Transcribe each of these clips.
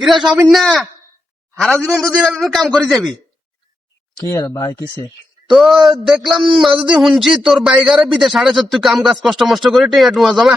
কিরে সবিন না? সারা জীবন বুঝি এভাবে কাম করে যাবি। কি আর ভাই কিসে? তো দেখলাম শুনছি তোর বাইকারে বিদেশ হাড়েছ তুই কাম কাজ কষ্ট মষ্ট করে টুয়া জমা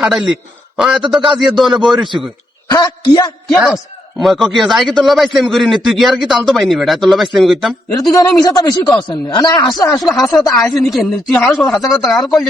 এত তো কাজ ইয়ে বই কই। হ্যাঁ কিয়া? কিয়া হ্যাঁ? কস? মই কি যাই কি তোর লবা ইসলামি করিনি তুই কি আর কি তাল তো পাইনি বেটা তোর লবা ইসলামি করতাম এটা তুই জানি মিশাটা বেশি কস না আসলে আসলে হাসা তো আইছে নি কেন? তুই হাস হাসা কথা আর কল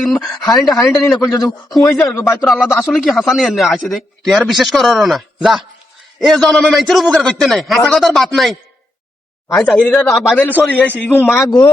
হারিটা হারিটা নিয়ে কল যা ভাই তোর আল্লাহ আসলে কি হাসা নিয়ে আইছে দে। তুই আর বিশ্বাস কর না। যা। এ জনমে মাইচের উপকার করতে নাই হাসা কথার বাত নাই। আই চাকরি বাইবেল চলি আইছি ইগু মা গো।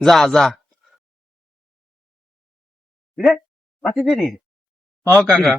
যা যা। রে। দিনি কাকা।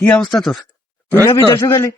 কি অবস্থা তোর? তুই এই তো। বিদেশে গেলি?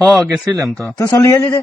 হ গেছিলাম তো। তো চলি গেলি রে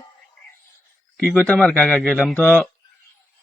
কি কইতাম আর কাকা গেলাম তো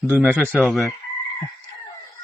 দুই মাস হয়েছে হবে।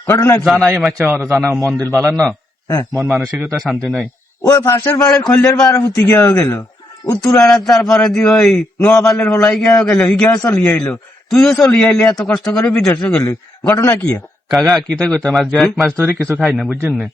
ঘটনা? জানাই ওরা জানা মন দিল বালান না? হ্যাঁ। মন মানসিকতা শান্তি নাই। ওই ফার্স্টের বারের খল্লের বার হুতি গিয়ে গেল। উত্তর উত্তরাড়ার তারপরে দিয়ে ওই নোয়াবালের হলাই গিয়ে গেল হিগিয়া চলি আইলো। তুইও চলি আইলি এত কষ্ট করে বিদেশে গেলি। ঘটনা কি? কাকা কিতা কইতাম আজ এক মাস ধরে কিছু খাই না বুঝছেন না?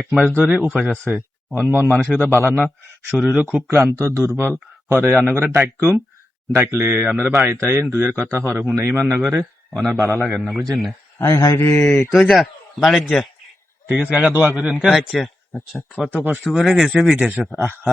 এক মাস ধরে উপাস আছে। মন মানসিকতা বালান না শরীরও খুব ক্লান্ত দুর্বল। হরে রান্না করে ডাকুম ডাকলে আপনারা বাড়িতে দুইয়ের কথা হরে শুনে ইমান না করে ওনার বালা লাগেন না বুঝছেন না? আই হাই রে তুই যা বাড়ির যা। ঠিক আছে কাকা দোয়া করেন আচ্ছা। আচ্ছা কত কষ্ট করে গেছে বিদেশে।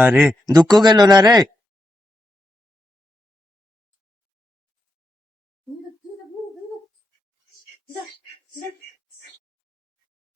আরে দুঃখ গেল না রে?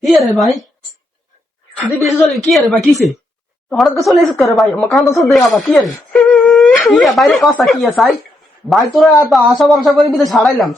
কি ভাই? কি ভাই কিসে করে ভাই? মাকান তো কি বাইরে কি আছে ভাই তোরা আশা ভরসা করে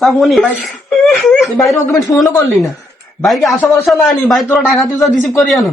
তা শুনি ভাই ওকে ফোনও করলি না। বাইরে আশা ভরসা না নি, ভাই, তোরা টাকা তুই রিসিভ করি আনো।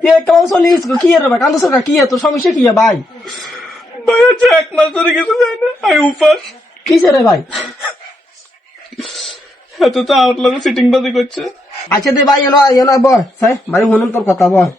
তুই কেমন চলিস কি রে ভাই? কি তোর সমস্যা কি ভাই? ভাই হচ্ছে এক মাস ধরে কিছু খাই না। আমি উপাস কিসে রে ভাই? এত তো সিটিং বাজি করছে। আচ্ছা দে ভাই এলো এলো বয় সাই ভাই শুনুন তোর কথা বল।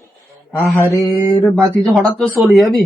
আহারে রে বাতি যে হঠাৎ করে চলে যাবি?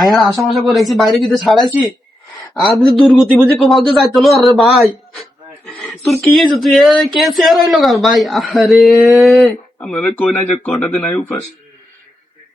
আয়ার আশা মাশা করে রেখেছি বাইরে কিন্তু ছাড়াইছি আর বুঝি দুর্গতি বুঝি কোথাও তো যাইতো না রে ভাই। তোর কি হয়েছে? তুই কে শেয়ার হইল ভাই? আরে আপনারা কই না যে কটা দিন আই উপাস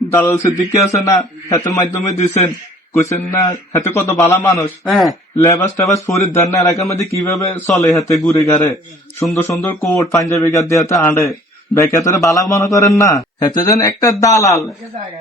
দালাল সিদ্দিকি আছে না হাতের মাধ্যমে দিছেন। কইছেন না হাতে কত ভালো মানুষ। হ্যাঁ। লেবাস টেবাস ফরিদ না এলাকার মধ্যে কীভাবে চলে হাতে ঘুরে ঘাড়ে? সুন্দর সুন্দর কোট পাঞ্জাবি গাদ দিয়ে হাতে আঁড়ে। ব্যাগ বালা মনে করেন না? হাতে যেন একটা দালাল।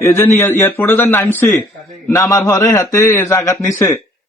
এ যেন এয়ারপোর্টে যেন নামছি নামার হরে হাতে এ জাগাত নিছে।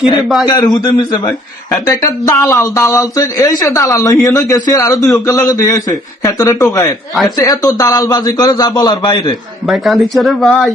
কি রে ভাই? আর হুতে মিশে ভাই। হাতে একটা দালাল দালাল সে এই সে দালাল না হিয়েনো গেছে আরও দুই লগে দিয়েছে হেতরে টোকায় হাতে এত দালাল বাজি করে যা বলার বাইরে। ভাই রে ভাই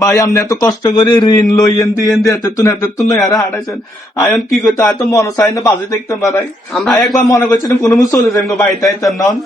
ভাই আপনি এত কষ্ট করে ঋণ লইয়েন দিয়েন দিয়ে হাতে তুন হাতে তুন আরে হারাইছেন আয়ন কি করতে এত মনে চাই না বাজি দেখতে পারাই আয় একবার মনে করছিলাম কোনো মুখ চলে যাই বাড়িতে আইতেন নন।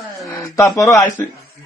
তারপরও আইসে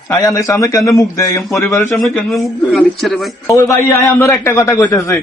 আয় সামনে কেন মুখ দেয়? পরিবারের সামনে কেন মুখ দেয়? ভাই। ওই ভাই আয় আপনার একটা কথা কইতেছে।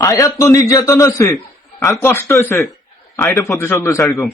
আয় এত নির্যাতন হয়েছে, আর কষ্ট হয়েছে। আর আইটা প্রতিশোধ হয়েছে এরকম।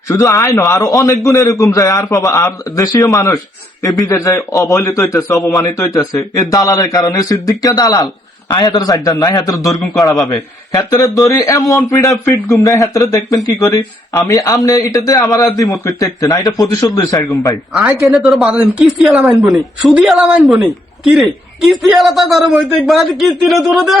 শুধু আয় নয়, আরও অনেক গুণ এরকম যায়। আর পাবা আর দেশীয় মানুষ এই বিদেশ যায়, অবহেলিত হইতেছে, অপমানিত হইতেছে। এই দালালের কারণে সিদ্দিককে দালাল। আয় হাতের সাইডার নাই হাতের দৈর্ঘ্য করা পাবে হাতের দড়ি এমন পিড়া ফিট গুম নাই হাতের দেখবেন কি করি? আমি আমনে এটাতে আমার আর দ্বিমত করতে দেখতে না এটা প্রতিশোধ হয়েছে এরকম ভাই। আয় কেনে তোর বাধা দিন কিস্তি এলা মানবো নি সুদি এলা মানবো নি কি রে? কিস্তি তো গরম হইতে বাদ কিস্তি না তোর দিয়ে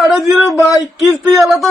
হাড়ে দিল ভাই। কিস্তি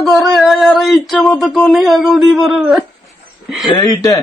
ঘরে আয় আর ইচ্ছে মতো কোনে আগুল দিব রে। এইটা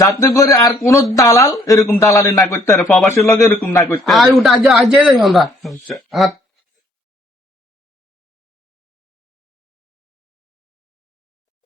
যাতে করে আর কোন দালাল এরকম দালালি না করতে পারে প্রবাসীর লগে এরকম না করতে আয় পারে। উঠা আজ আজ যাই আমরা।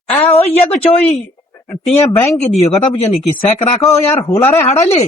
আর ওই ইয়ে করছ ওই টিয়া ব্যাংক দিও কথা বুঝে নাকি স্যাক রাখো আর হোলারে হারাইলে?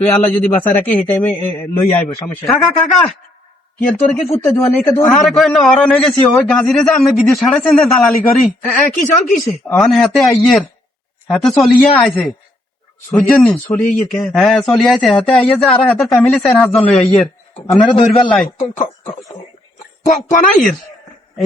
তুই আল্লাহ যদি বাসা রাখে সেই টাইমে লই আইব সমস্যা কাকা কাকা! কি আর তোর কে কুত্তে জোয়ান? একে দোয়া আরে কই না হরণ হয়ে গেছি ওই গাজিরে যে আমি বিদেশ ছাড়াইছেন যে দালালি করি। কিসে অন কিসে অন হাতে আইয়ের হাতে চলিয়ে আইছে। বুঝছেন নি? চলিয়ে ইয়ে কে? হ্যাঁ চলিয়ে আইছে হাতে আইয়ে যে আর হাতে ফ্যামিলি চার হাতজন লই আইয়ের। আপনারা ধরবার লাই। কোনা ইয়ের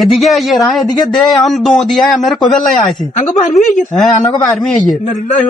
এদিকে আইয়ের হ্যাঁ এদিকে দে অন দো দিয়া আপনারা কইবার লাই আইছে। আঙ্গ হয়ে গেছে হ্যাঁ আনাকে বাইরমি আইয়ের। ইন্না লিল্লাহি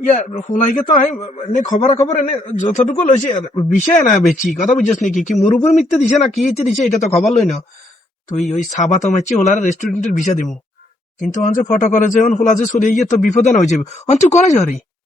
ইয়া হোলাইকে তো আমি এনে খবর খবর এনে যতটুকু লইছি বিষয় না বেচি কথা বুঝছিস নাকি? কি মুরুপুর মিথ্যে দিছে না কি ইচ্ছে দিছে এটা তো খবর লই না তুই ওই সাবা তো মারছি হোলার রেস্টুরেন্টের ভিসা দিমু। কিন্তু যে ফটো করে যে হোলা যে চলে গিয়ে তো বিপদে না হয়ে যাবে অন তুই করে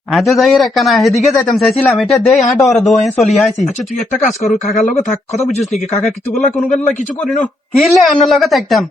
আজ যাই একখানা সেদিকে যাইতাম চাইছিলাম। এটা দে আট ডর দো চলি আইছি আচ্ছা তুই একটা কাজ কর কাকার লগে থাক কথা বুঝছিস নাকি? কাকা কিছু গলা কোনো গলা কিছু করি না। কিনলে আপনার লগে থাকতাম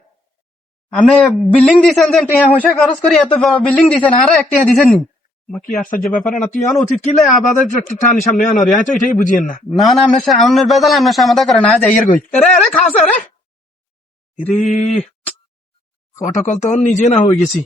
আপনি বিল্ডিং দিছেন যে টিয়া হইসা খরচ করি এত বিল্ডিং দিছেন আর এক টিয়া দিছেন নি? কি আশ্চর্য ব্যাপার? না তুই আনো অতীত কিলে আবাদের টানি সামনে আনো রে তো এটাই বুঝিয়েন না। না না আপনার সা- আপনার বেদাল আপনার সমাধা করেন আজ আইয়ের গই। রে রে খাস রে রে ফটোকল তো নিজে না হয়ে গেছি।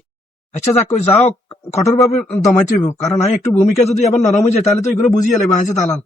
আচ্ছা যাক কই যাও কঠোর দমাই তুইব কারণ আমি একটু ভূমিকা যদি আবার নরম হয়ে যায় তাহলে তো এগুলো বুঝিয়ে লেবে আছে দালাল।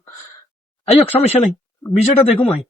আই হোক সমস্যা নেই বিষয়টা দেখুম আই।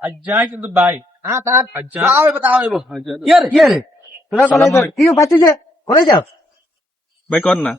আজ যাই কিন্তু ভাই আজ যা আজ যা। কি রে? কি রে? তোরা কি যে কলেজ যাও? ভাই কর না।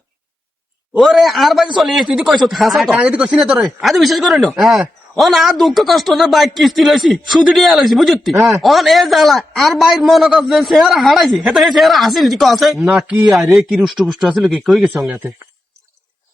ওরে আর বাজে চলে তুই কইছ হাসা তো। আগে করছি না তোরে। আজ বিশেষ করে না? হ্যাঁ। অন আর দুঃখ কষ্ট বাইক কিস্তি লইছি সুদি দিয়ে লইছি বুঝতি হ্যাঁ। অন এ জ্বালা আর বাইক মনে কর যে চেহারা হারাইছি হেতে হে চেহারা আসিল কি কছে না কি আরে কি রুষ্ট পুষ্ট আছিল কি কই গেছে সঙ্গে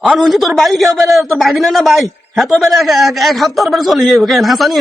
অন হুঁজি তোর বাইক তোর না বাই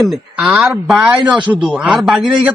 এনে আর বাই না শুধু আর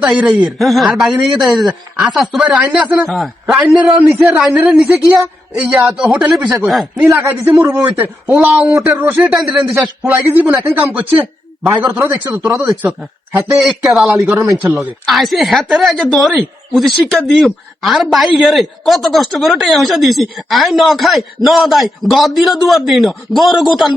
তো এই রাইয়ের। আর বাগিনে গিয়ে তো এই আসাস তো ভাই রাইনে আছে না? হ্যাঁ। রাইনের নিচে রাইনের নিচে কিয়া ইয়া হোটেলে পিছা কই? হ্যাঁ। নি লাগাই দিছে মরুভূমিতে। পোলা ওটের রসে টাইম টাইম দিছে পোলাই জীবন এখন কাম করছে? বাইগর তোরা দেখছ তো তোরা তো দেখছ। হাতে এক দালালি করে মেনছেন লগে। আইসি হেতেরে যে দৌড়ি। উদি শিক্ষা দিম আর বাই গেরে কত কষ্ট করে টেয়া হইসা দিছি আই ন খাই ন দাই গদ দিল দুয়ার দিন গরু গোতান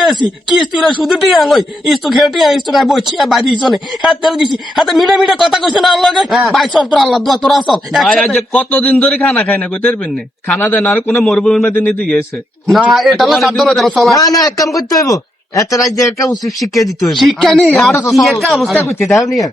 বেশি কিস্তিরা শুধু টিয়া লই। ইস্তু খেয়ে টিয়া ইস্তু খাই বইছি আর বাড়ি চলে। হেতেরে দিছি হাতে মিটে মিটে কথা কইছে না আর লগে হ্যাঁ। বাই চল তোর আল্লাহ দোয়া তোরা ভাই যে কতদিন ধরে খানা খাই না কইতে পারবেন না? খানা দেন আর কোনো মরুভূমির মধ্যে নিতে গেছে। না এটা না শব্দ না তোরা না না এক কাম করতে হইব। এত রাজ্যে একটা উচিত শিক্ষা দিতে হইব। শিক্ষা নেই, আরও কি অবস্থা করছে দাও নি আর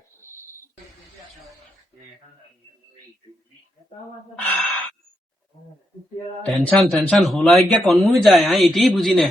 টেনশন টেনশন হোলাই গিয়া কনমুই যায় হ্যাঁ এটাই বুঝি না।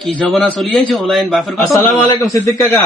কি জমানা চলি যাইছে হোলাইন বাপের কথা? আসসালামু আলাইকুম সিদ্দিক কাকা।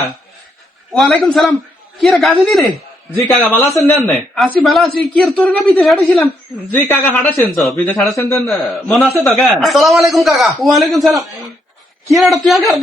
ওয়ালাইকুম সালাম। কি রে গাজে দি রে? জি কাকা ভালো আছেন নেন না? আসি ভালো আছি। কি তোর না বিদেশ হাঁটেছিলাম? জি কাকা হাঁটাছেন তো। বিদেশ হাঁটাছেন দেন মনে আছে তো কেন আসসালামু আলাইকুম কাকা। ওয়ালাইকুম সালাম। কি রে তুই গার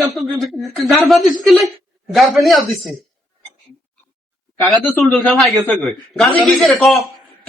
গার বাদ দিস কিলে গার্লফ্রেন্ড আজ দিছে। কাকা তো চুল টুল সব হাই গেছে কই? গাজি কিছে রে ক?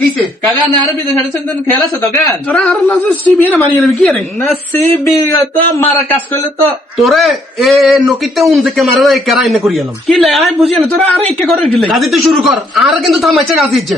কিছে কাকা না আরে বিদেশ হাঁটাছেন দেন খেয়াল আছে তো কেন তোরা আর না সিবি না মানিয়ে নেবি কি রে? না সিবি তো মারা কাজ করলে তো। তোরে এ নকিতে উন থেকে মারে না কেরা এনে করি এলাম। কি লে আমি বুঝি না তোরা আর একে করে কিলে গাজি তুই শুরু কর আর কিন্তু থামাইছে গাজি ইচ্ছে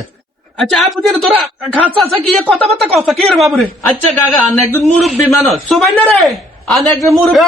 আচ্ছা আমি বুঝি না তোরা খাচ্ছা আছে কি কথাবার্তা কথা কি রে বাবুরে? আচ্ছা কাকা আন একজন মুরব্বী মানুষ। সুবাই না রে? আন একজন মুরব্বী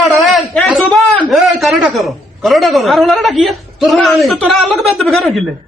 এ সুবান এ কারোটা করো কারোটা করো। আর ওনারা কি তোর তোরা? তোরা আল্লাহকে বেদ দেবে কেন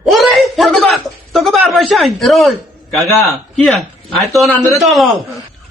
ওরে তোকে বা- তোকে বার পয়সা আইন এরই কাকা কি আর? আয় তো আন্দারে দল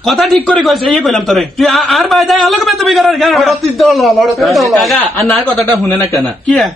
কথা ঠিক করে কইছে ইয়ে কইলাম তোরে। তুই আর বাই দাই আল্লাহকে বেদ দেবে কেন ওটা তুই দল ওটা তুই দল কাকা আর কথাটা শুনে না কেন? কি আর?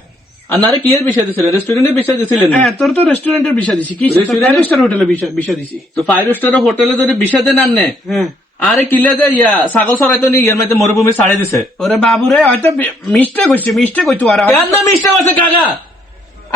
নারে কি এর বিষয় দিছিলেন রেস্টুরেন্টের বিষয় দিছিলেন না? হ্যাঁ তোর তো রেস্টুরেন্টের বিষয় দিছি। কি ফাইভ স্টার হোটেলের বিষয় বিষয় দিছি। তো ফাইভ স্টার হোটেলে যদি বিষয় দেন আনে হ্যাঁ। আরে কিলে যে ইয়া ছাগল সরাই তো নি ইয়ার মধ্যে মরুভূমি ছাড়ে দিছে। ওরে বাবুরে হয়তো মিস্টেক হচ্ছে মিস্টেক হইতো আর কেন না মিষ্টি আছে কাকা?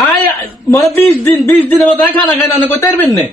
আয় মানে বিশ দিন বিশ দিনের মতো খানা খাই না করতে পারবেন না?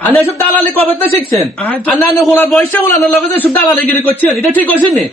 আর এসব দালালি কবে তো শিখছেন? আয় তো- আর না হোলার বয়সে হোলানোর লগে যে সব দালালি গিরি করছেন এটা ঠিক করছেন নি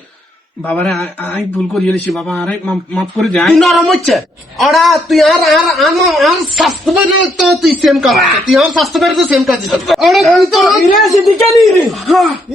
বাবারে আ- আমি ভুল করিয়ে দিছি বাবা আরে মাফ- করে দে তুই নরম হচ্ছে। ওরা তুই আর আর আর আর স্বাস্থ্য বেড়ে তো তুই সেম কাজ তুই আর স্বাস্থ্য তো সেম কাজ ওরা তুই তো ইরে সিদ্দিকা নি রে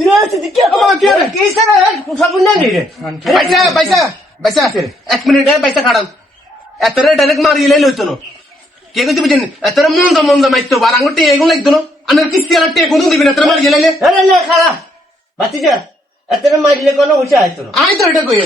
ইরে? সিদ্দিকা বাবা কে রে কি সে কথা বুঝনা নি রে? পয়সা পয়সা পয়সা এক মিনিট এ পয়সা খাড়ান। এতরে ডাইরেক্ট মারি না কে কিন্তু বুঝেন এতরে মন দা মন দা মাইতো বার আঙ্গুটি এগুলো লাগতো না আনার কিস্তি আর টেক কোনো দিবি না এতরে মারি এলাইলে আরে না খালা। বাতিজা এত মাইলে কোনো উঠে আইতো না আই তো এটা কই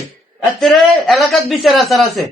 এতরে এলাকাত বিচার আচার আছে।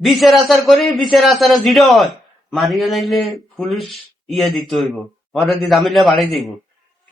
বিচার আচার করি বিচার আচার জিরো হয়। মারিয়ে লাইলে পুলিশ ইয়ে দিতে হইব। পরে দি দামিলে বাড়াই দিব।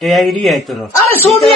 টেয়া ইরি আইতো না আরে সুদি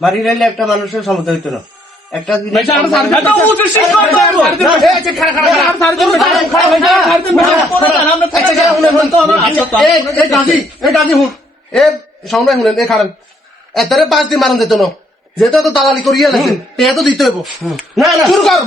মারি লাইলে একটা মানুষের সমতা হইতো না। একটা খারাপ আচ্ছা এতরে পাঁচ দিন মারন দিত না। যেহেতু তো দালালি করিয়া লাগছে তো দিতে হইব। না। শুরু কর।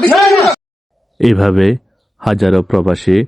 এভাবে হাজারো প্রবাসী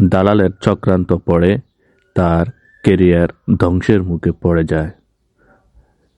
দালালের চক্রান্ত পড়ে তার কেরিয়ার ধ্বংসের মুখে পড়ে যায়।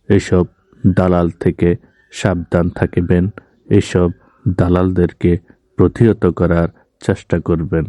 এসব দালাল থেকে সাবধান থাকিবেন। এসব দালালদেরকে প্রতিহত করার চেষ্টা করবেন।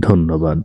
ধন্যবাদ।